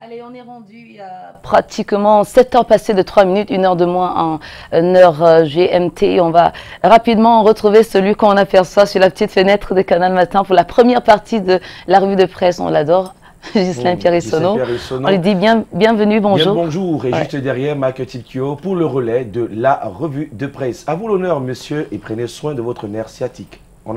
Allez, on est rendu à pratiquement 7 heures passées de 3 minutes, une heure de moins en heure euh, GMT. On va rapidement retrouver celui qu'on aperçoit sur la petite fenêtre de Canal Matin pour la première partie de la revue de presse. On l'adore. Gislain Bon. Gislain Pierre-Essonneau. On lui dit bien, bienvenue, bonjour. Bien bonjour, et Ouais. juste derrière Marc Tipkio pour le relais de la revue de presse. À vous l'honneur, monsieur, et prenez soin de votre nerf sciatique. On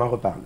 en reparle.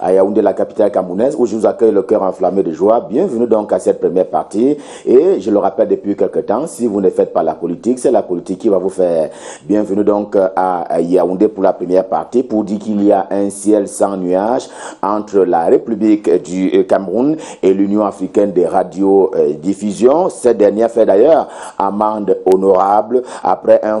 À Yaoundé, la capitale camerounaise, où je vous accueille le cœur enflammé de joie. Bienvenue donc à cette première partie. Et je le rappelle depuis quelque temps, si vous ne faites pas la politique, c'est la politique qui va vous faire. Bienvenue donc à Yaoundé pour la première partie, pour dire qu'il y a un ciel sans nuages entre la République du Cameroun et l'Union africaine des radiodiffusions. Cette dernière fait d'ailleurs amende honorable après un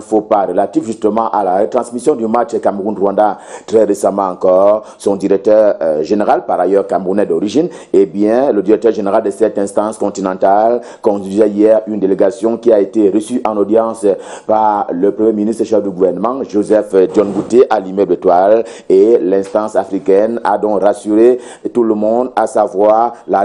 faux pas relatif justement à la retransmission du match Cameroun-Rwanda très récemment encore. Son directeur euh, général, par ailleurs camerounais d'origine, eh bien, le directeur général de cette instance continentale conduisait hier une délégation qui a été reçue en audience par le premier ministre chef du gouvernement, Joseph John Bouté, à l'immeuble Étoile. Et l'instance africaine a donc rassuré tout le monde, à savoir la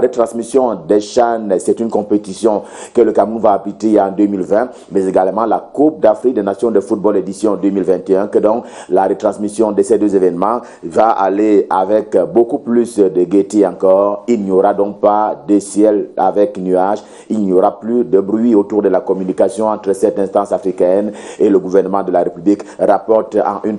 retransmission des chaînes. C'est une compétition que le Cameroun va abriter en 2020, mais également la Coupe d'Afrique des Nations de football édition 2021, que donc la retransmission de ces deux événements va aller avec beaucoup plus de gaieté encore. Il n'y aura donc pas de ciel avec nuages. Il n'y aura plus de bruit autour de la communication entre cette instance africaine et le gouvernement de la République, rapporte en une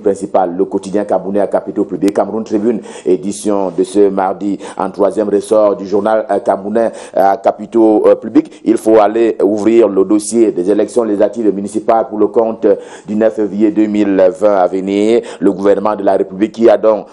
principale le quotidien camerounais à capitaux publics, Cameroun Tribune, édition de ce mardi en troisième ressort du journal euh, camerounais à capitaux euh, publics. Il faut aller ouvrir le dossier des élections législatives municipales pour le compte du 9 février 2020 à venir. Le gouvernement de la République qui a donc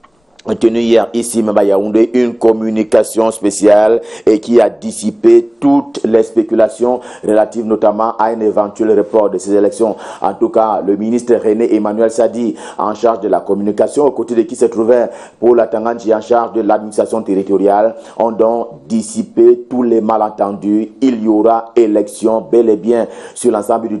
tenu hier ici même à Yaoundé une communication spéciale et qui a dissipé toutes les spéculations relatives notamment à un éventuel report de ces élections. En tout cas, le ministre René Emmanuel Sadi, en charge de la communication, aux côtés de qui se trouvait pour la Tanganji en charge de l'administration territoriale, ont donc dissipé tous les malentendus. Il y aura élection bel et bien sur l'ensemble du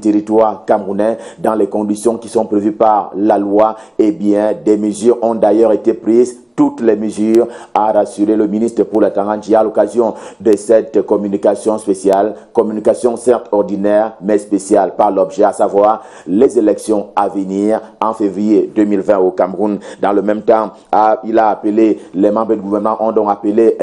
territoire camerounais dans les conditions qui sont prévues par la loi. Eh bien, des mesures ont d'ailleurs été prises toutes les mesures, a rassuré le ministre pour la Tanganji à l'occasion de cette communication spéciale, communication certes ordinaire, mais spéciale par l'objet, à savoir les élections à venir en février 2020 au Cameroun. Dans le même temps, a- il a appelé, les membres du gouvernement ont donc appelé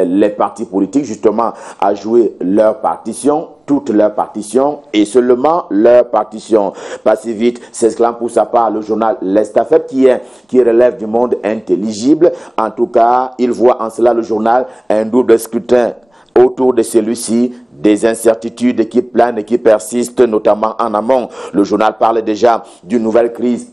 les partis politiques justement à jouer leur partition toute leur partition et seulement leur partition. Pas si vite, s'exclame pour sa part le journal L'Estafette qui, est, qui relève du monde intelligible. En tout cas, il voit en cela le journal un double scrutin autour de celui-ci des incertitudes qui planent et qui persistent, notamment en amont. Le journal parle déjà d'une nouvelle crise,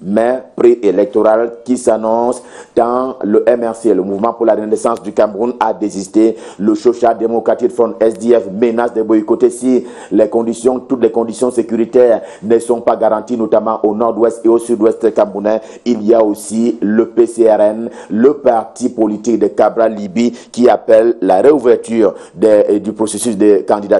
mais préélectorale, qui s'annonce dans le MRC, le Mouvement pour la Renaissance du Cameroun, a désisté. Le Social Democratic Front SDF menace de boycotter si les conditions, toutes les conditions sécuritaires ne sont pas garanties, notamment au nord-ouest et au sud-ouest camerounais. Il y a aussi le PCRN, le parti politique de Cabral Libi, qui appelle la réouverture du processus de candidature.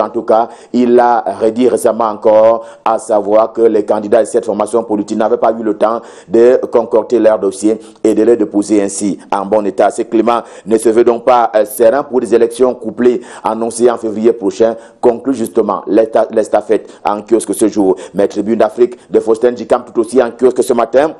En tout cas, il a redit récemment encore, à savoir que les candidats de cette formation politique n'avaient pas eu le temps de concocter leur dossier et de les déposer ainsi en bon état. Ce climat ne se veut donc pas euh, serein pour des élections couplées annoncées en février prochain, conclut justement l'esta- l'estafette en kiosque ce jour. Mais Tribune d'Afrique de Faustin Djikam tout aussi en kiosque ce matin.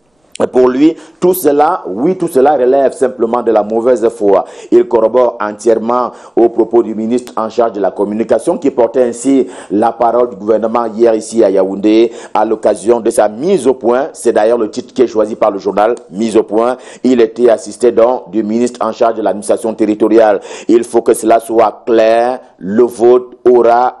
Et Pour lui, tout cela, oui, tout cela relève simplement de la mauvaise foi. Il corrobore entièrement aux propos du ministre en charge de la communication qui portait ainsi la parole du gouvernement hier ici à Yaoundé à l'occasion de sa mise au point. C'est d'ailleurs le titre qui est choisi par le journal, mise au point. Il était assisté donc du ministre en charge de l'administration territoriale. Il faut que cela soit clair. Le vote aura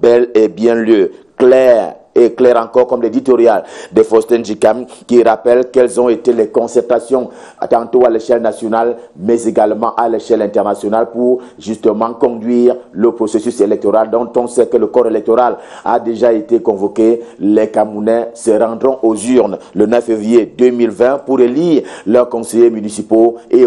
bel et bien lieu. Clair et clair encore comme l'éditorial de Faustin Jikam qui rappelle quelles ont été les concertations tantôt à l'échelle nationale mais également à l'échelle internationale pour justement conduire le processus électoral dont on sait que le corps électoral a déjà été convoqué. Les Camerounais se rendront aux urnes le 9 février 2020 pour élire leurs conseillers municipaux et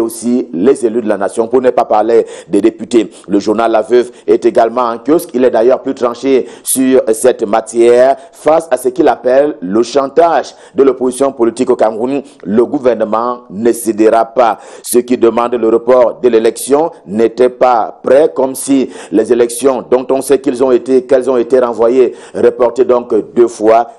aussi les élus de la nation pour ne pas parler des députés. Le journal La Veuve est également en kiosque. Il est d'ailleurs plus tranché sur cette matière face à ce qu'il appelle le chantage de l'opposition politique au Cameroun, le gouvernement ne cédera pas. Ceux qui demandent le report de l'élection n'étaient pas prêts, comme si les élections dont on sait ont été, qu'elles ont été renvoyées, reportées donc deux fois,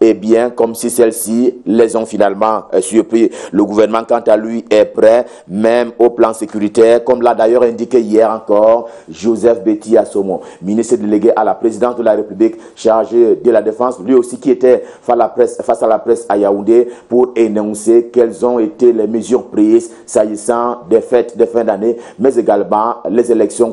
eh bien, comme si celles-ci les ont finalement euh, surpris. Le gouvernement, quant à lui, est prêt, même au plan sécuritaire, comme l'a d'ailleurs indiqué hier encore Joseph Betty Assomo, ministre délégué à la présidence de la République, chargé de la défense, lui aussi qui était face à la presse, face à, la Yaoundé pour énoncer quelles ont été les mesures prises s'agissant des fêtes de fin d'année, mais également les élections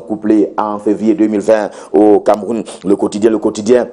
couplées en février 2020 au Cameroun. Le quotidien, le quotidien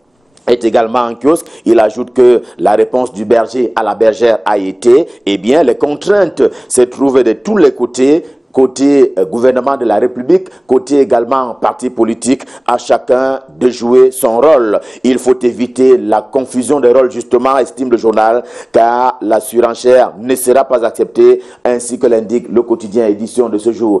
est également en kiosque. Il ajoute que la réponse du berger à la bergère a été, eh bien, les contraintes se trouvent de tous les côtés côté euh, gouvernement de la République, côté également parti politique, à chacun de jouer son rôle. Il faut éviter la confusion des rôles, justement, estime le journal, car la surenchère ne sera pas acceptée, ainsi que l'indique le quotidien édition de ce jour.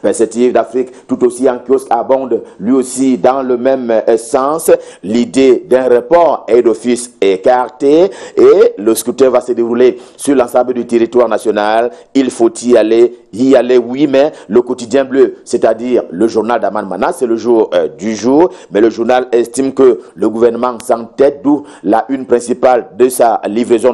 Perspective d'Afrique, tout aussi en kiosque, abonde lui aussi dans le même euh, sens. L'idée d'un report est d'office écartée et le scrutin va se dérouler sur l'ensemble du territoire national. Il faut y aller, y aller, oui, mais le quotidien bleu, c'est-à-dire le journal d'Aman Mana, c'est le jour euh, du jour, mais le journal estime que le gouvernement s'entête, d'où la une principale de sa livraison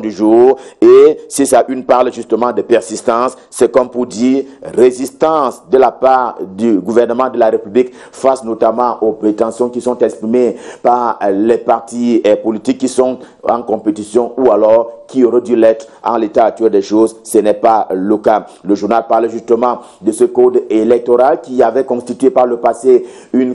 du jour. Et si sa une parle justement de persistance, c'est comme pour dire résistance de la part du gouvernement de la République face notamment aux prétentions qui sont exprimées par les partis euh, politiques qui sont en compétition ou alors qui auraient dû l'être en l'état actuel des choses. Ce n'est pas le cas. Le journal parle justement de ce code électoral qui avait constitué par le passé une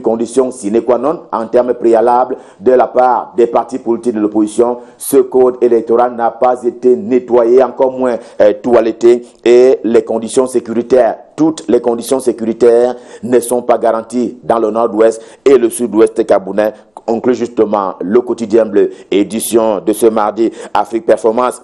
condition sine qua non en termes préalables de la part des partis politiques de l'opposition. Ce code électoral n'a pas été nettoyé, encore moins euh, toiletté et les conditions sécuritaires toutes les conditions sécuritaires ne sont pas garanties dans le nord-ouest et le sud-ouest cabounais conclut justement le quotidien bleu, édition de ce mardi, Afrique Performance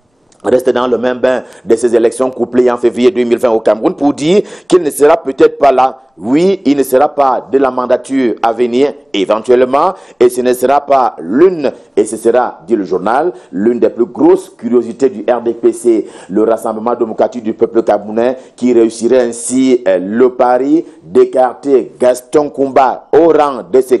reste dans le même bain de ces élections couplées en février 2020 au Cameroun pour dire qu'il ne sera peut-être pas là. Oui, il ne sera pas de la mandature à venir éventuellement, et ce ne sera pas l'une, et ce sera, dit le journal, l'une des plus grosses curiosités du RDPC, le Rassemblement démocratique du peuple camerounais, qui réussirait ainsi euh, le pari d'écarter Gaston Koumba au rang de ses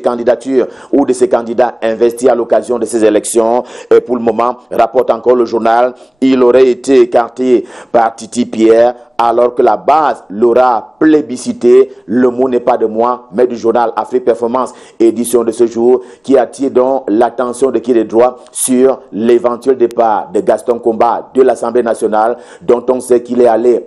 candidatures ou de ses candidats investis à l'occasion de ces élections. Et pour le moment, rapporte encore le journal, il aurait été écarté par Titi Pierre alors que la base l'aura plébiscité. Le mot n'est pas de moi, mais du journal Afrique Performance, édition de ce jour, qui attire donc l'attention de qui les droits sur l'éventuel départ de Gaston Combat de l'Assemblée nationale, dont on sait qu'il est allé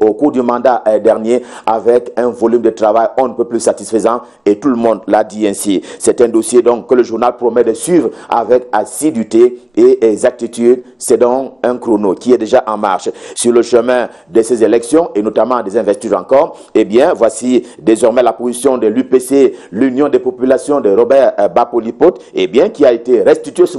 au cours du mandat euh, dernier avec un volume de travail on ne peut plus satisfaisant et tout le monde l'a dit ainsi. C'est un dossier donc que le journal promet de suivre avec assiduité et exactitude. C'est donc un chrono qui est déjà en marche sur le chemin de ces élections et notamment des investitures encore, eh bien, voici désormais la position de l'UPC, l'Union des populations de Robert euh, Bapolipote, eh bien, qui a été restituée ce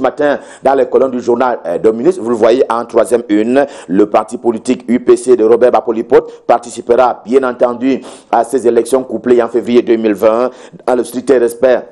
matin dans les colonnes du journal euh, Dominus. Vous le voyez en troisième une. Le parti politique UPC de Robert Bapolipote participera, bien entendu, à ces élections couplées en février 2020 dans le strict respect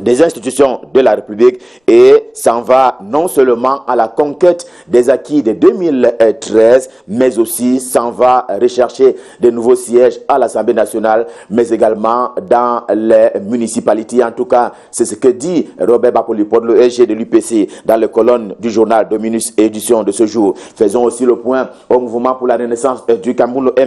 des institutions de la République et s'en va non seulement à la conquête des acquis de 2013, mais aussi s'en va rechercher de nouveaux sièges à l'Assemblée nationale, mais également dans les municipalités. En tout cas, c'est ce que dit Robert Bapolipon, le SG de l'UPC, dans les colonnes du journal Dominus édition de ce jour. Faisons aussi le point au mouvement pour la renaissance du Cameroun, le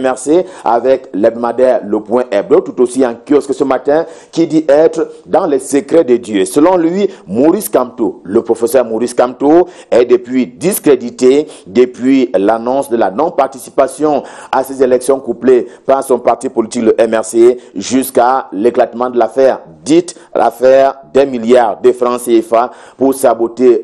MRC, avec l'hebdomadaire Le Point Hebdo, tout aussi en kiosque ce matin, qui dit être dans les secrets de Dieu. Selon lui, Maurice Kamto, le professeur Maurice Kamto, est depuis discrédité depuis l'annonce de la non-participation à ces élections couplées par son parti politique, le MRC, jusqu'à l'éclatement de l'affaire dite l'affaire des milliards de francs CFA pour saboter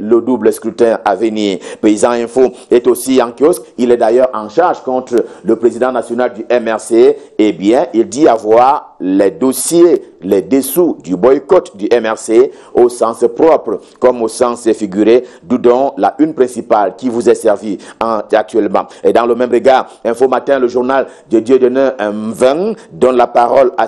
le double scrutin à venir. Paysan Info est aussi en kiosque. Il est d'ailleurs en charge contre le président national du MRC. Eh bien, il dit avoir les dossiers, les dessous du boycott du MRC au sens propre comme au sens figuré, d'où donc la une principale qui vous est servie actuellement. Et dans le même regard, Info Matin, le journal de Dieu de 20 donne la parole à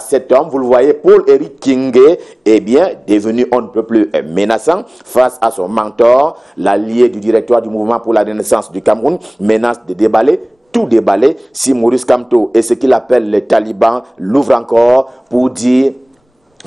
cet homme. Vous le voyez, Paul-Éric Kingé est bien devenu un peu plus menaçant face à son mentor, l'allié du directoire du mouvement pour la renaissance du Cameroun, menace de déballer tout déballer si Maurice Kamto et ce qu'il appelle les talibans l'ouvrent encore pour dire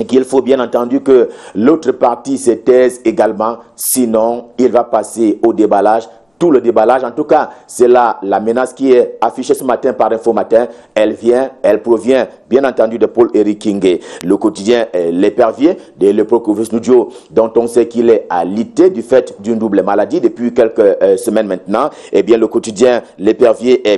qu'il faut bien entendu que l'autre partie se taise également, sinon il va passer au déballage tout le déballage. En tout cas, c'est là la menace qui est affichée ce matin par Info Matin. Elle vient, elle provient bien entendu de Paul-Éric Kingé. Le quotidien L'épervier de Leprocovis Studio, dont on sait qu'il est alité du fait d'une double maladie depuis quelques euh, semaines maintenant. Eh bien, le quotidien L'épervier est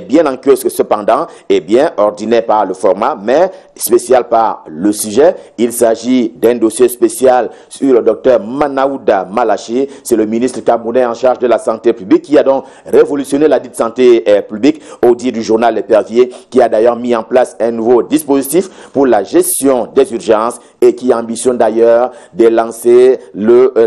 bien en kiosque cependant, est bien ordinaire par le format, mais spécial par le sujet. Il s'agit d'un dossier spécial sur le docteur Manaouda Malachi. C'est le ministre camerounais en charge de la santé publique qui a donc révolutionné la dite santé euh, publique au dit du journal L'épervier, qui a d'ailleurs mis en place un nouveau dispositif pour la gestion des urgences et qui ambitionne d'ailleurs de lancer le, euh,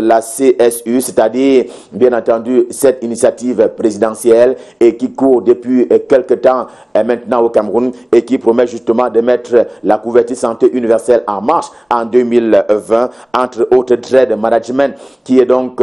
la CSU, c'est-à-dire, bien entendu, cette initiative présidentielle et qui court depuis euh, quelque temps maintenant au Cameroun et qui promet justement de mettre la couverture santé universelle en marche en 2020, entre autres traits de management, qui est donc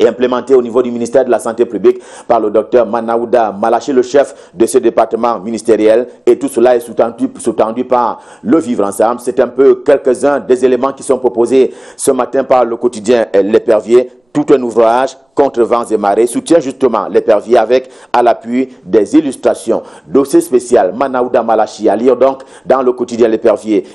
implémenté au niveau du ministère de la Santé publique par le docteur Manaouda Malaché, le chef de ce département ministériel. Et tout cela est sous-tendu par le vivre ensemble. C'est un peu quelques-uns des éléments qui sont proposés ce matin par le quotidien L'Épervier. Tout un ouvrage contre vents et marées soutient justement l'épervier avec à l'appui des illustrations. Dossier spécial Manaouda Malachi à lire donc dans le quotidien l'épervier,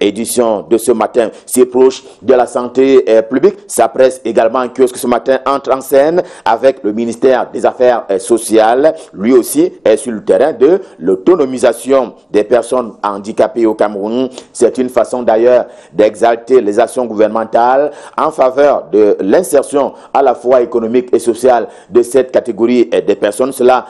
édition de ce matin. C'est proche de la santé euh, publique. Sa presse également en kiosque ce matin entre en scène avec le ministère des Affaires euh, sociales. Lui aussi est sur le terrain de l'autonomisation des personnes handicapées au Cameroun. C'est une façon d'ailleurs d'exalter les actions gouvernementales en faveur de l'insertion à la fois économique et sociale de cette catégorie des personnes. Cela,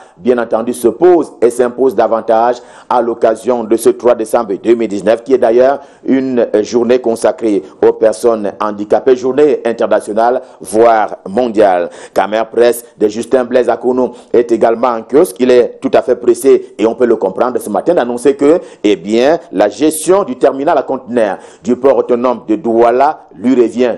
bien entendu, se pose et s'impose davantage à l'occasion de ce 3 décembre 2019, qui est d'ailleurs une journée consacrée aux personnes handicapées, journée internationale, voire mondiale. Camer Presse de Justin Blaise Akono est également en kiosque. Il est tout à fait pressé, et on peut le comprendre ce matin, d'annoncer que, eh bien, la gestion du terminal à conteneurs du port autonome de Douala lui revient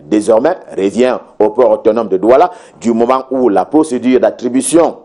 désormais, revient autonome de Douala, du moment où la procédure d'attribution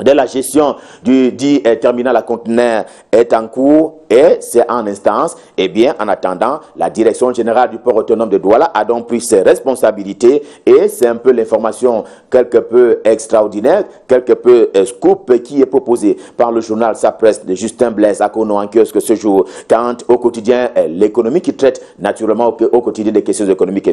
de la gestion du dit euh, terminal à conteneurs est en cours et c'est en instance. Eh bien, en attendant, la direction générale du port autonome de Douala a donc pris ses responsabilités et c'est un peu l'information quelque peu extraordinaire, quelque peu euh, scoop qui est proposée par le journal Sa Presse de Justin Blaise à Kono en kiosque ce jour. Quant au quotidien euh, l'économie qui traite naturellement au, quotidien des questions économiques et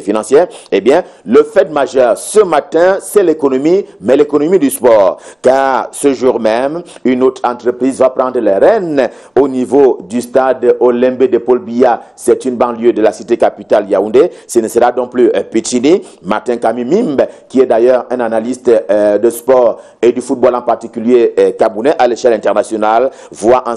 financières, eh bien, le fait majeur ce matin, c'est l'économie, mais l'économie du sport. Car ce jour même, une autre entreprise va prendre les rênes au niveau du stade Olembe de Paul Biya. C'est une banlieue de la cité capitale Yaoundé. Ce ne sera donc plus euh, Pichini. Martin Kamimimbe, qui est d'ailleurs un analyste euh, de sport et du football en particulier euh, à l'échelle internationale, voit en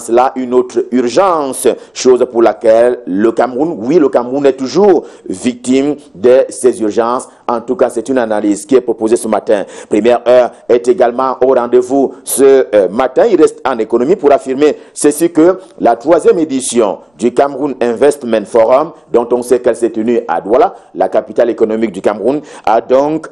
cela une autre urgence, chose pour laquelle le Cameroun, oui, le Cameroun est toujours victime de ces urgences. En tout cas, c'est une analyse qui est proposée ce matin. Première heure est également au rendez-vous ce matin. Il reste en économie pour affirmer ceci que la troisième édition du Cameroun Investment Forum, dont on sait qu'elle s'est tenue à Douala, la capitale économique du Cameroun, a donc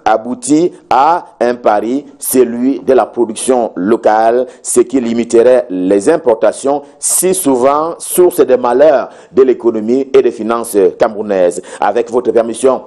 abouti à un pari, celui de la production locale, ce qui limiterait les importations, si souvent source de malheur de l'économie et des finances camerounaises. Avec votre permission,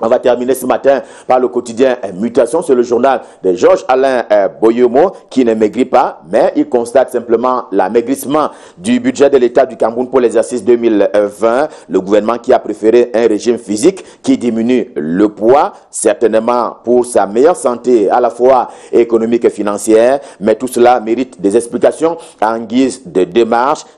on va terminer ce matin par le quotidien Mutation. C'est le journal de Georges Alain euh, Boyomo qui ne maigrit pas, mais il constate simplement l'amaigrissement du budget de l'État du Cameroun pour l'exercice 2020. Le gouvernement qui a préféré un régime physique qui diminue le poids, certainement pour sa meilleure santé à la fois économique et financière. Mais tout cela mérite des explications en guise de démarche.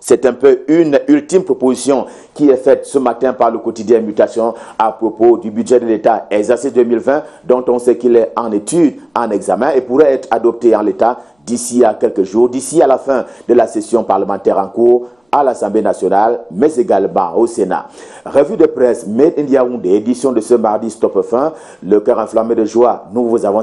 C'est un peu une ultime proposition qui est faite ce matin par le quotidien Mutation à propos du budget de l'État exercice 2020 dont on sait qu'il est en étude, en examen et pourrait être adopté en l'État d'ici à quelques jours, d'ici à la fin de la session parlementaire en cours à l'Assemblée nationale, mais également au Sénat. Revue de presse Made in Yaoundé, édition de ce mardi Stop Fin. Le cœur enflammé de joie, nous vous avons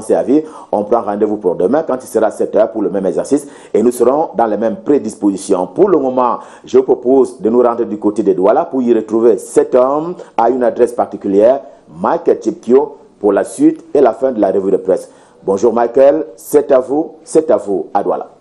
servi. On prend rendez-vous pour demain quand il sera 7 heures pour le même exercice et nous serons dans les mêmes prédispositions. Pour le moment, je propose de nous rendre du côté des Douala pour y retrouver cet homme à une adresse particulière, Michael Chipkio, pour la suite et la fin de la revue de presse. Bonjour Michael, c'est à vous, c'est à vous à Douala.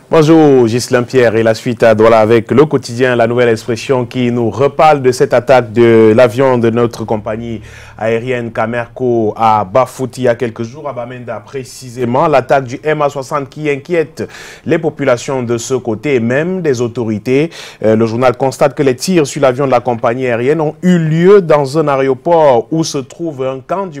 Bonjour Ghislain Pierre et la suite à Douala avec le quotidien La Nouvelle Expression qui nous reparle de cette attaque de l'avion de notre compagnie aérienne Camerco à Bafouti il y a quelques jours à Bamenda précisément. L'attaque du MA60 qui inquiète les populations de ce côté et même des autorités. Euh, le journal constate que les tirs sur l'avion de la compagnie aérienne ont eu lieu dans un aéroport où se trouve un camp du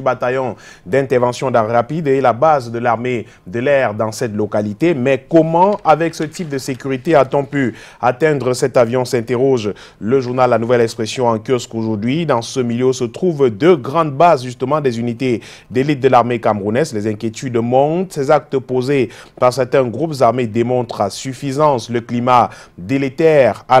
bataillon d'intervention d'armes rapide et la base de l'armée de l'air dans cette localité. Mais comment avec ce type de sécurité a-t-on pu atteindre cet avion s'interroge le journal La Nouvelle Expression en kiosque aujourd'hui. Dans ce milieu se trouvent deux grandes bases justement des unités d'élite de l'armée camerounaise. Les inquiétudes montent. Ces actes posés par certains groupes armés démontrent à suffisance le climat délétère à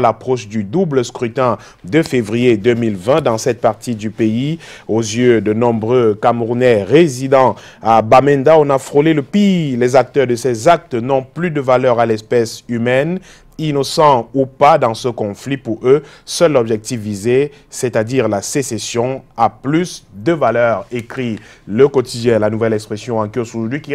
l'approche du double scrutin de février 2020 dans cette partie du pays. Aux yeux de nombreux Camerounais résidant à Bamenda, on a frôlé le pire. Les acteurs de ces actes n'ont plus de valeur à l'espèce humaine, innocent ou pas dans ce conflit pour eux, seul objectif visé, c'est-à-dire la sécession, a plus de valeur, écrit le quotidien, la nouvelle expression en kiosque aujourd'hui, qui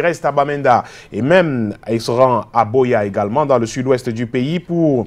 reste à Bamenda. Et même il se rend à Boya également dans le sud-ouest du pays pour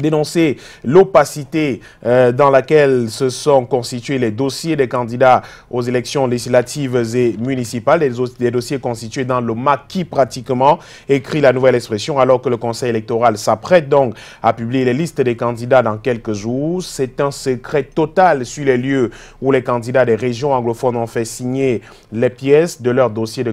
dénoncer l'opacité euh, dans laquelle se sont constitués les dossiers des candidats aux élections législatives et municipales, des, dossiers constitués dans le maquis pratiquement, écrit la nouvelle expression, alors que le Conseil électoral s'apprête donc à publier les listes des candidats dans quelques jours. C'est un secret total sur les lieux où les candidats des régions anglophones ont fait signer les pièces de leur dossier de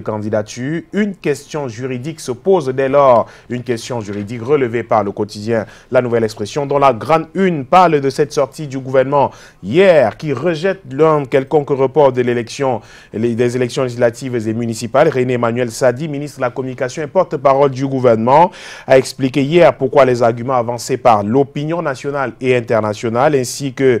candidature. Une question juridique se pose dès lors, une question juridique relevée par le quotidien La Nouvelle Expression dont la grande une parle de cette sortie du gouvernement hier qui rejette l'un quelconque report de des élections législatives et municipales. René Emmanuel Sadi, ministre de la Communication et porte-parole du gouvernement, a expliqué hier pourquoi les arguments avancés par l'opinion nationale et internationale ainsi que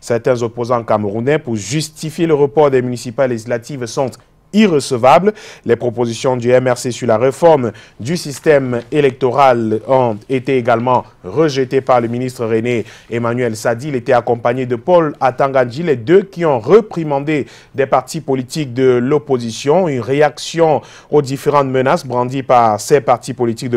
certains opposants camerounais pour justifier le report des municipales législatives sont irrecevables. Les propositions du MRC sur la réforme du système électoral ont été également rejetées par le ministre René Emmanuel Sadi. Il était accompagné de Paul Atangandji, les deux qui ont reprimandé des partis politiques de l'opposition. Une réaction aux différentes menaces brandies par ces partis politiques de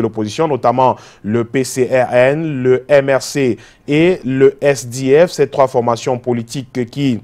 l'opposition, notamment le PCRN, le MRC et le SDF, ces trois formations politiques qui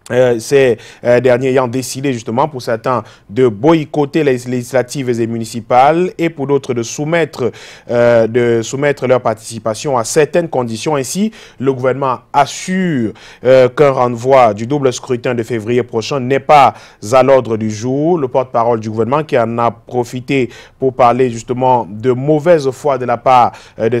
euh, ces euh, derniers ayant décidé justement pour certains de boycotter les législatives et municipales et pour d'autres de soumettre, euh, de soumettre leur participation à certaines conditions. Ainsi, le gouvernement assure qu'un renvoi du double scrutin de février prochain n'est pas à l'ordre du jour. Le porte-parole du gouvernement qui en a profité pour parler justement de mauvaise foi de la part de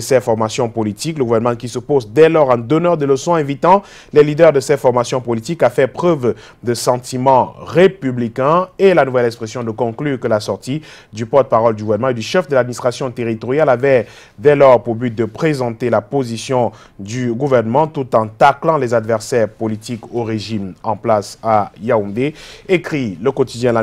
ces formations politiques. Le gouvernement qui se pose dès lors en donneur de leçons invitant les leaders de ces formations politiques à faire preuve de sentiments républicains et la nouvelle expression de conclure que la sortie du porte-parole du gouvernement et du chef de l'administration territoriale avait dès lors pour but de présenter la position du gouvernement tout en taclant les adversaires politiques au régime en place à Yaoundé. Écrit le quotidien La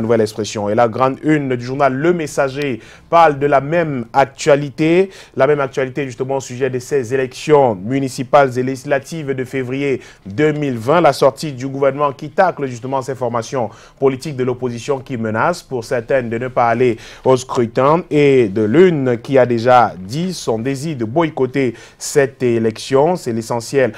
Nouvelle Expression et la grande une du journal Le Messager parle de la même actualité, la même actualité justement au sujet de ces élections municipales et législatives de février 2020, la sortie du gouvernement qui tacle justement ces formations politiques de l'opposition qui menacent pour certaines de ne pas aller au scrutin et de l'une qui a déjà dit son désir de boycotter cette élection. C'est l'essentiel.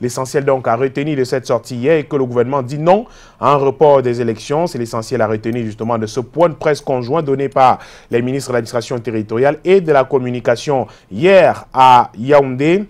L'essentiel donc à retenir de cette sortie hier et que le gouvernement dit non à un report des élections. C'est l'essentiel à retenir justement de ce point de presse conjoint donné par les ministres de l'administration territoriale et de la communication hier à Yaoundé.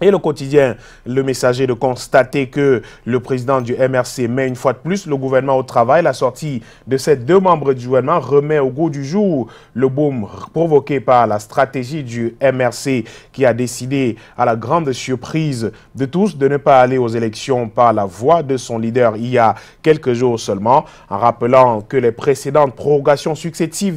Et le quotidien, le messager de constater que le président du MRC met une fois de plus le gouvernement au travail. La sortie de ces deux membres du gouvernement remet au goût du jour le boom provoqué par la stratégie du MRC qui a décidé, à la grande surprise de tous, de ne pas aller aux élections par la voix de son leader il y a quelques jours seulement, en rappelant que les précédentes prorogations successives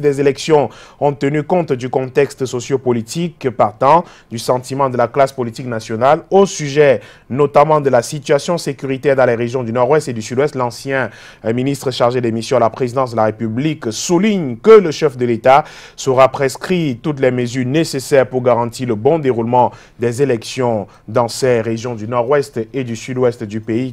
des élections ont tenu compte du contexte sociopolitique partant du sentiment de la classe politique nationale au sujet notamment de la situation sécuritaire dans les régions du nord-ouest et du sud-ouest. L'ancien euh, ministre chargé des missions à la présidence de la République souligne que le chef de l'État sera prescrit toutes les mesures nécessaires pour garantir le bon déroulement des élections dans ces régions du nord-ouest et du sud-ouest du pays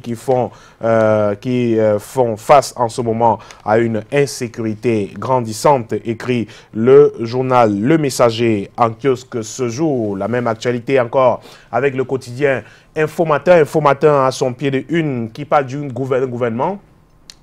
qui font, euh, qui, euh, font face en ce moment à une insécurité grandissante, écrit le journal Le Messager en kiosque ce jour. La même actualité encore avec le quotidien Infomatin. Infomatin à son pied de une qui parle du gouvernement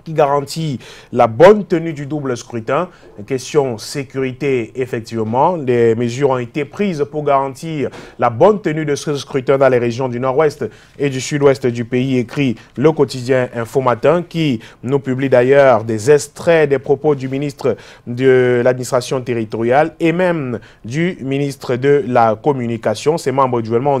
qui garantit la bonne tenue du double scrutin. Question sécurité, effectivement. Les mesures ont été prises pour garantir la bonne tenue de ce scrutin dans les régions du nord-ouest et du sud-ouest du pays, écrit le quotidien Infomatin, qui nous publie d'ailleurs des extraits des propos du ministre de l'administration territoriale et même du ministre de la communication. Ces membres du gouvernement ont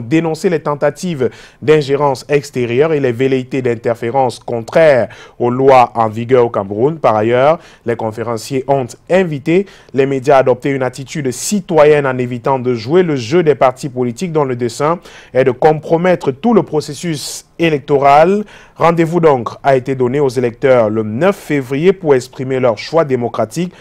dénoncé les tentatives d'ingérence extérieure et les velléités d'interférence contraires aux lois en vigueur au Cameroun. Par ailleurs, les conférenciers ont invité les médias à adopter une attitude citoyenne en évitant de jouer le jeu des partis politiques dont le dessein est de compromettre tout le processus électoral. Rendez-vous donc a été donné aux électeurs le 9 février pour exprimer leur choix démocratique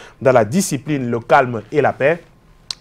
dans la discipline, le calme et la paix.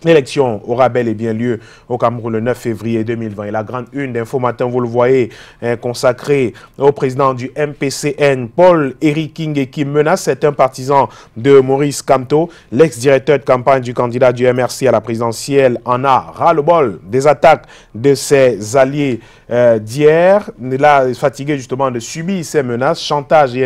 L'élection aura bel et bien lieu au Cameroun le 9 février 2020. Et la grande une d'Info Matin, vous le voyez, est consacrée au président du MPCN, Paul Eric King, qui menace un partisan de Maurice Kamto. L'ex-directeur de campagne du candidat du MRC à la présidentielle en a ras-le-bol des attaques de ses alliés euh, d'hier. Là, fatigué justement de subir ces menaces, chantage et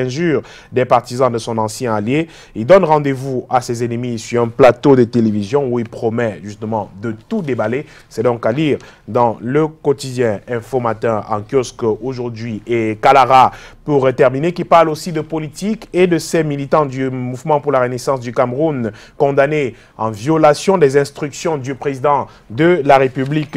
injures des partisans de son ancien allié. Il donne rendez-vous à ses ennemis sur un plateau de télévision où il promet justement de tout déballer. C'est donc à lire dans le quotidien Info Matin en kiosque aujourd'hui et Kalara pour terminer qui parle aussi de politique et de ces militants du mouvement pour la renaissance du Cameroun condamnés en violation des instructions du président de la République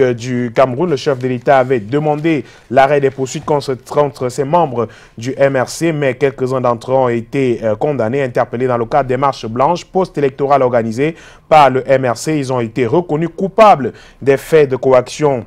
du Cameroun. Le chef de l'État avait demandé l'arrêt des poursuites contre ses membres du MRC, mais quelques-uns d'entre eux ont été euh, condamnés, interpellés dans le cadre des marches blanches post-électorales organisées par le MRC. Ils ont été reconnus coupables des faits de coaction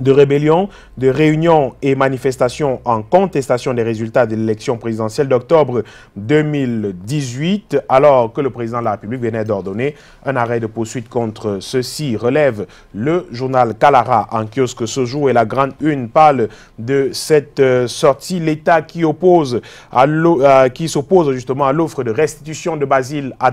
de rébellion, de réunions et manifestations en contestation des résultats de l'élection présidentielle d'octobre 2018, alors que le président de la République venait d'ordonner un arrêt de poursuite contre ceux-ci, relève le journal Kalara en kiosque ce jour et la grande une parle de cette euh, sortie, l'État qui euh, qui s'oppose justement à l'offre de restitution de Basile à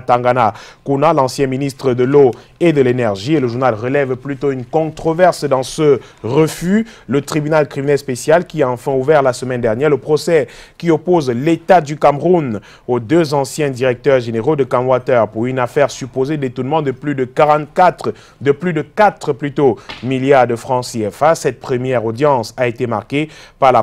Tangana. Kuna, l'ancien ministre de l'eau et de l'énergie, et le journal relève plutôt une controverse dans ce refus. Le tribunal criminel spécial qui a enfin ouvert la semaine dernière le procès qui oppose l'État du Cameroun aux deux anciens directeurs généraux de Camwater pour une affaire supposée d'étonnement de plus de 44, de plus de 4 plutôt milliards de francs CFA. Cette première audience a été marquée par la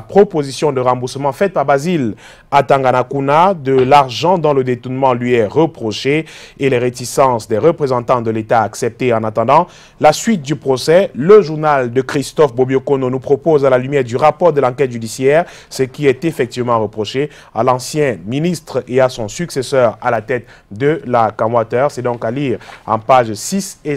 proposition de remboursement faite par Basile à Tanganakuna de l'argent dont le détournement lui est reproché et les réticences des représentants de l'État acceptées. En attendant la suite du procès, le journal de Christophe Bobiokono nous propose à la lumière du rapport de l'enquête judiciaire ce qui est effectivement reproché à l'ancien ministre et à son successeur à la tête de la Camwater. C'est donc à lire en page 6 et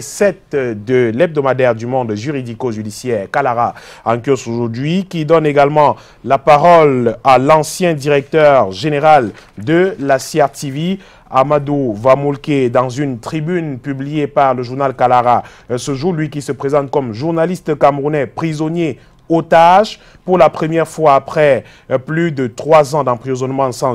7 de l'hebdomadaire du monde juridico-judiciaire Kalara en kiosque aujourd'hui qui donne également la parole à l'ancien directeur général de la CRTV Amadou Vamoulke dans une tribune publiée par le journal Kalara. Euh, ce jour, lui qui se présente comme journaliste camerounais prisonnier otage pour la première fois après euh, plus de trois ans d'emprisonnement sans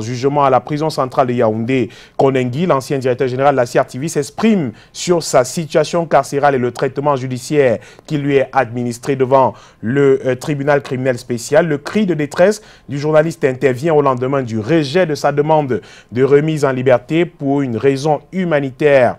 jugement à la prison centrale de Yaoundé. Konengi, l'ancien directeur général de la CRTV, s'exprime sur sa situation carcérale et le traitement judiciaire qui lui est administré devant le euh, tribunal criminel spécial. Le cri de détresse du journaliste intervient au lendemain du rejet de sa demande de remise en liberté pour une raison humanitaire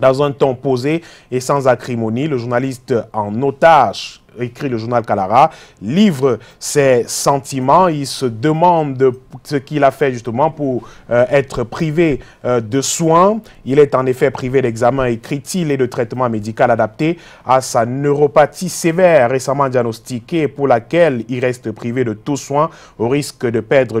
dans un ton posé et sans acrimonie. Le journaliste en otage écrit le journal Kalara, livre ses sentiments. Il se demande ce qu'il a fait justement pour euh, être privé euh, de soins. Il est en effet privé d'examen, écrit-il, et de traitement médical adapté à sa neuropathie sévère récemment diagnostiquée pour laquelle il reste privé de tout soin au risque de perdre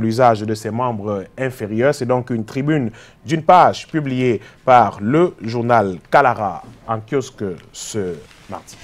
l'usage de ses membres inférieurs. C'est donc une tribune d'une page publiée par le journal Kalara en kiosque ce mardi.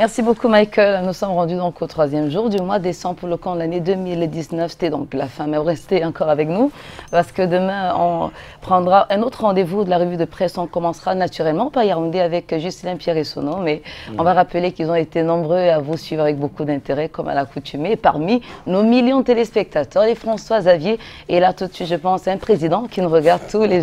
Merci beaucoup, Michael. Nous sommes rendus donc au troisième jour du mois de décembre pour le camp de l'année 2019. C'était donc la fin, mais restez encore avec nous parce que demain, on prendra un autre rendez-vous de la revue de presse. On commencera naturellement par Yaoundé avec Justin Pierre et Sono, mais on va rappeler qu'ils ont été nombreux à vous suivre avec beaucoup d'intérêt, comme à l'accoutumée. Parmi nos millions de téléspectateurs, les François Xavier. Et là, tout de suite, je pense un président qui nous regarde tous les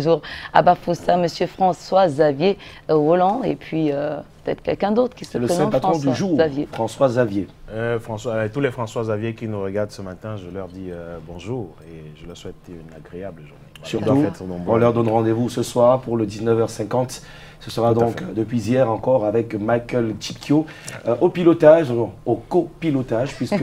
jours. À Bafoussa, Monsieur François Xavier euh, Hollande. Et puis. Euh, peut-être quelqu'un d'autre qui se C'est le saint prénomme patron François du jour, Xavier. François Xavier. Euh, François, euh, tous les François Xavier qui nous regardent ce matin, je leur dis euh, bonjour et je leur souhaite une agréable journée. Voilà, Surtout, on leur donne rendez-vous ce soir pour le 19h50. Ce sera Tout donc fait. euh, depuis hier encore avec Michael Chipkio euh, au pilotage, non, au copilotage, puisque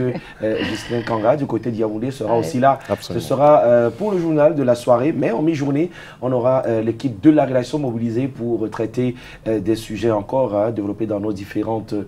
euh, Ghislain Kanga du côté de Yaoundé sera Ouais. aussi là. Absolument. Ce sera euh, pour le journal de la soirée, mais en mi-journée, on aura euh, l'équipe de la rédaction mobilisée pour traiter euh, des sujets encore hein, développés dans nos différentes euh,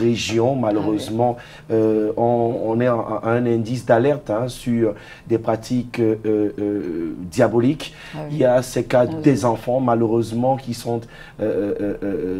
régions. Malheureusement, euh, on, on est à un indice d'alerte hein, sur des pratiques euh, euh, diaboliques. Ah oui. Il y a ces cas oui. des enfants, malheureusement, qui sont euh, euh, euh,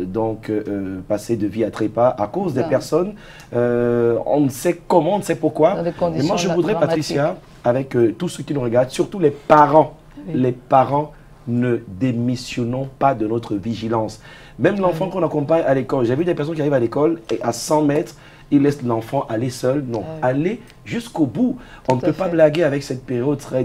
donc euh, passés de vie à trépas à cause des Ah. personnes. euh, on ne sait comment, on ne sait pourquoi. Conditions moi, je voudrais. Patricia, avec euh, tous ceux qui nous regardent, surtout les parents, Oui. les parents, ne démissionnons pas de notre vigilance. Même l'enfant qu'on accompagne à l'école, j'ai vu des personnes qui arrivent à l'école et à 100 mètres, ils laissent l'enfant aller seul. Non, Ah oui. aller jusqu'au bout. On ne peut pas blaguer avec cette période très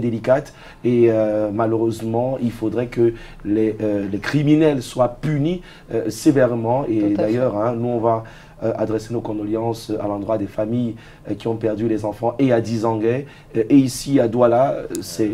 délicate et euh, malheureusement, il faudrait que les, euh, les criminels soient punis euh, sévèrement. Et d'ailleurs, hein, nous, on va euh, adresser nos condoléances à l'endroit des familles euh, qui ont perdu les enfants et à Dizanguay. Euh, et ici à Douala, c'est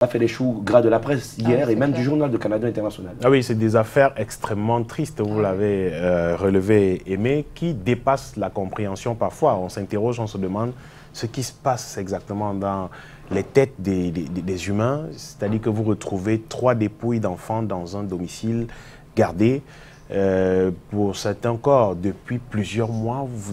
a fait les choux gras de la presse Ah, hier et même clair. du journal de Canada International. Ah oui, c'est des affaires extrêmement tristes, vous Ah. l'avez euh, relevé, Aimé, qui dépassent la compréhension parfois. On s'interroge, on se demande ce qui se passe exactement dans les têtes des, des- des- des humains. C'est-à-dire que vous retrouvez trois dépouilles d'enfants dans un domicile gardé. Euh, pour certains corps, depuis plusieurs mois, vous vous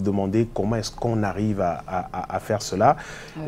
demandez comment est-ce qu'on arrive à, à- à- à faire cela.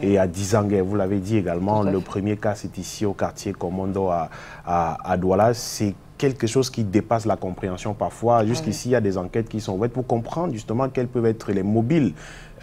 Et à Dizanguay, vous l'avez dit également, Tout le premier cas, c'est ici au quartier Commando à, à, à Douala. C'est quelque chose qui dépasse la compréhension parfois. Jusqu'ici, il y a des enquêtes qui sont ouvertes pour comprendre justement quels peuvent être les mobiles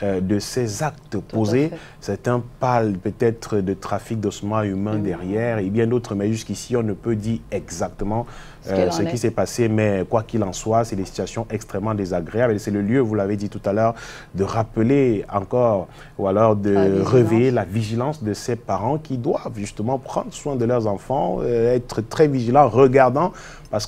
euh, de ces actes posés. fait. Certains parlent peut-être de trafic d'ossements humains derrière et bien d'autres, mais jusqu'ici, on ne peut dire exactement euh, ce est. qui s'est passé, mais quoi qu'il en soit, c'est des situations extrêmement désagréables. Et c'est le lieu, vous l'avez dit tout à l'heure, de rappeler encore ou alors de La vigilance. réveiller la vigilance de ces parents qui doivent justement prendre soin de leurs enfants, euh, être très vigilants, regardant, parce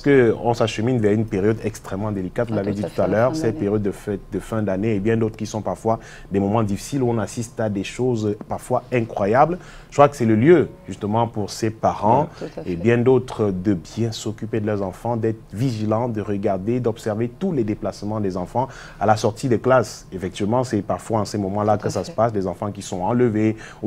qu'on s'achemine vers une période extrêmement délicate, vous Ah, l'avez dit tout à l'heure, ces périodes de fête de fin d'année et bien d'autres qui sont parfois des moments difficiles où on assiste à des choses parfois incroyables. Je crois que c'est le lieu justement pour ces parents à et bien d'autres de bien s'occuper de leurs enfants, d'être vigilants, de regarder, d'observer tous les déplacements des enfants à la sortie des classes. Effectivement, c'est parfois en ces moments-là que ça fait. se passe, des enfants qui sont enlevés. Au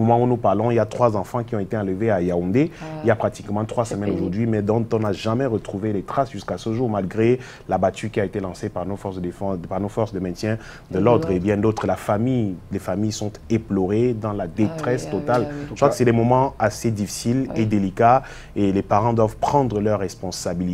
moment où nous parlons, il y a trois enfants qui ont été enlevés à Yaoundé. Il y a pratiquement trois semaines aujourd'hui, mais dont on n'a jamais retrouvé les traces jusqu'à ce jour, malgré la battue qui a été lancée par nos forces de défense, par nos forces de maintien de l'ordre et bien d'autres. La famille, les familles sont éplorées dans la détresse ah oui, totale. ah oui. Je crois que c'est des moments assez difficiles et délicats et les parents doivent prendre leurs responsabilités,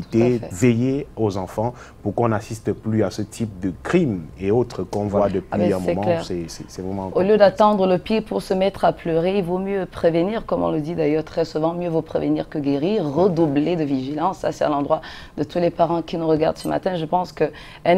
Veiller aux enfants pour qu'on n'assiste plus à ce type de crimes et autres qu'on voit depuis Ah ben, un moment. clair. C'est vraiment... Au lieu d'attendre le pire pour se mettre à pleurer, il vaut mieux prévenir, comme on le dit d'ailleurs très souvent, mieux vaut prévenir que guérir, redoubler de vigilance. Ça, c'est à l'endroit de tous les parents qui nous regardent ce matin. Je pense qu'un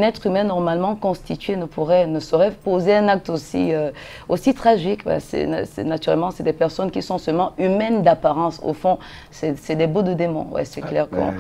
être humain normalement constitué ne pourrait, ne saurait poser un acte aussi, euh, aussi tragique. Ben, c'est- naturellement, c'est des personnes qui sont seulement humaines d'apparence. Au fond, c'est des bouts de démons. Ouais, c'est clair. Ouais, quoi.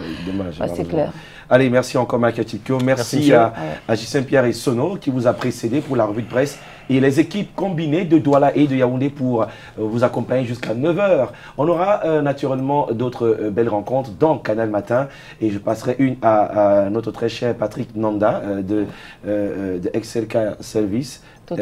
Dommage. Ouais, c'est clair. Allez, merci encore, Chikyo. Merci, Merci, à, à Gisèle Pierre et Sono qui vous a précédé pour la revue de presse et les équipes combinées de Douala et de Yaoundé pour euh, vous accompagner jusqu'à 9h. On aura euh, naturellement d'autres euh, belles rencontres dans Canal Matin et je passerai une à, à notre très cher Patrick Nanda euh, de, de XLK Service. Tout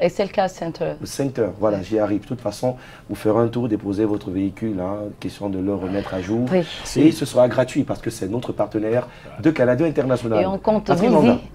Euh, fait. XLK XLK Center. Center, voilà, j'y arrive. De toute façon, vous ferez un tour, déposer votre véhicule, hein, question de le remettre à jour. Oui. Et ce sera gratuit parce que c'est notre partenaire de Canada International. Et on compte vous y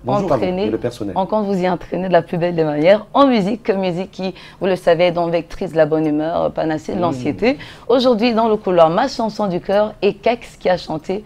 bonjour vous entraîner. et le personnel. On compte vous y entraîner de la plus belle des manières en musique, musique qui, vous le savez, est donc vectrice de la bonne humeur, panacée Mmh. de l'anxiété. Aujourd'hui, dans le couloir, ma chanson du cœur et Kex qui a chanté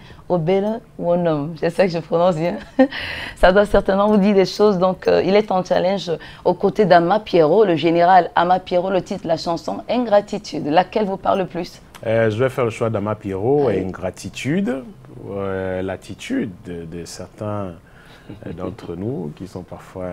ou un homme. C'est ça que je prononce bien. Ça doit certainement vous dire des choses. Donc, euh, il est en challenge aux côtés d'Ama Pierrot, le général Ama Pierrot, le titre de la chanson Ingratitude. Laquelle vous parle le plus? Euh, Je vais faire le choix d'Ama Pierrot, Ingratitude, euh, l'attitude de, certains d'entre nous qui sont parfois.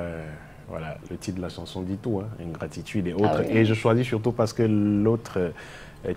voilà, le titre de la chanson dit tout, hein, ingratitude et autres. Ah et je choisis surtout parce que l'autre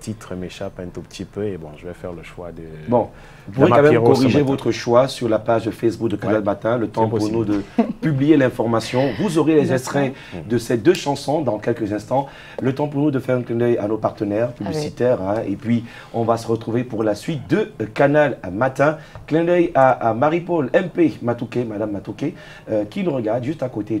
titre m'échappe un tout petit peu et bon, je vais faire le choix de. Bon, vous pourrez quand même corriger votre choix sur la page Facebook de Canal Matin. Le temps pour nous de publier l'information. Vous aurez les extraits de ces deux chansons dans quelques instants. Le temps pour nous de faire un clin d'œil à nos partenaires publicitaires. Hein. et puis, on va se retrouver pour la suite de Canal Matin. Clin d'œil à, Marie-Paul MP Matouké, Madame Matouké, euh, qui nous regarde juste à côté,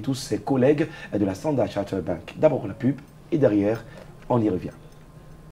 tous ses collègues de la Standard Charter Bank. D'abord la pub et derrière, on y revient.